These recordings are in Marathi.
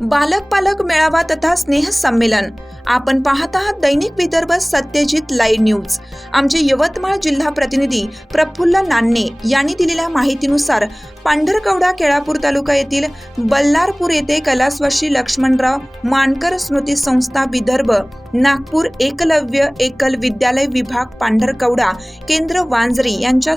बालक पालक मेळावा तथा स्नेह संमेलन. आपण पाहत आहात दैनिक विदर्भ सत्यजित लाईव्ह न्यूज. आमचे यवतमाळ जिल्हा प्रतिनिधी प्रफुल्ल नान्ने यांनी दिलेल्या माहितीनुसार पांढरकवडा केळापूर तालुका येथील बल्लारपूर येथे कलास्वशी लक्ष्मणराव मानकर स्मृती संस्था विदर्भ नागपूर एकलव्य एकल विद्यालय विभाग पांढरकवडा केंद्र वांजरी यांच्या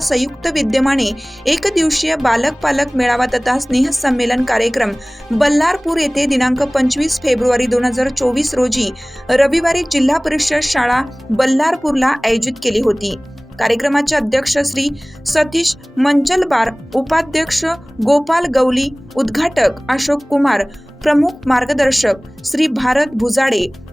संयुक्त विद्यमाने एक दिवसीय बालक पालक मेळावा तथा स्नेह संमेलन कार्यक्रम बल्लारपूर येथे दिनांक पंचवीस फेब्रुवारी दोन हजार चोवीस रोजी रविवारी जिल्हा परिषद शाळा बल्लारपूरला आयोजित केली होती. कार्यक्रमाचे अध्यक्ष श्री सतीश मंचलबार उपाध्यक्ष गोपाल गवली उद्घाटक अशोक कुमार प्रमुख मार्गदर्शक श्री भारत भुजाडे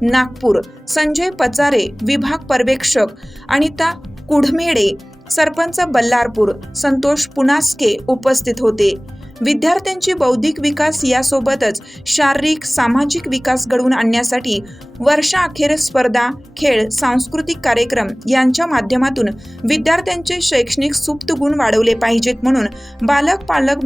नागपूर संजय पचारे विभाग पर्यवेक्षक अनिता कुढमेडे सरपंच बल्लारपूर संतोष पुनास्के उपस्थित होते. विद्यार्थ्यांची बौद्धिक विकास यासोबतच शारीरिक सामाजिक विकास घडवून आणण्यासाठी वर्षाअखेर स्पर्धा खेळ सांस्कृतिक कार्यक्रम यांच्या माध्यमातून विद्यार्थ्यांचे शैक्षणिक सुप्त गुण वाढवले पाहिजेत म्हणून बालक पालक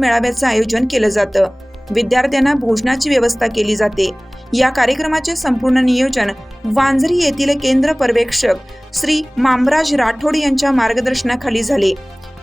मेळाव्याचं आयोजन केलं जातं. विद्यार्थ्यांना भोजनाची व्यवस्था केली जाते. या कार्यक्रमाचे संपूर्ण नियोजन वांजरी येथील केंद्र पर्यवेक्षक श्री मामराज राठोड यांच्या मार्गदर्शनाखाली झाले.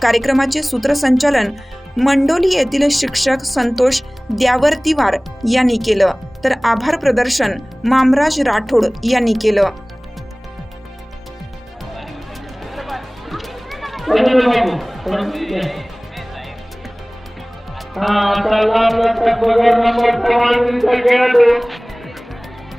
कार्यक्रमाचे सूत्रसंचालन मंडोली येथील शिक्षक संतोष द्यावर्तीवार यांनी केलं. तर आभार प्रदर्शन मामराज राठोड यांनी केलं.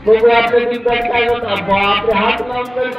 बघू आपल्या काय होत आपले हात लावून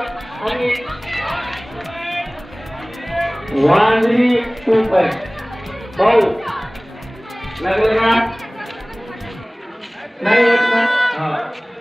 आणि वांद्री सुपर भाऊ लागलं ना नाही येत ना हा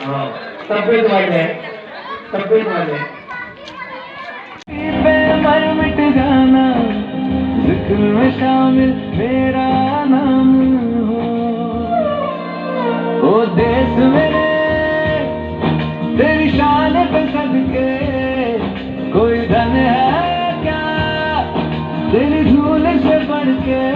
हा. तब्येत वाढले तब्येत वाढले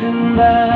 And that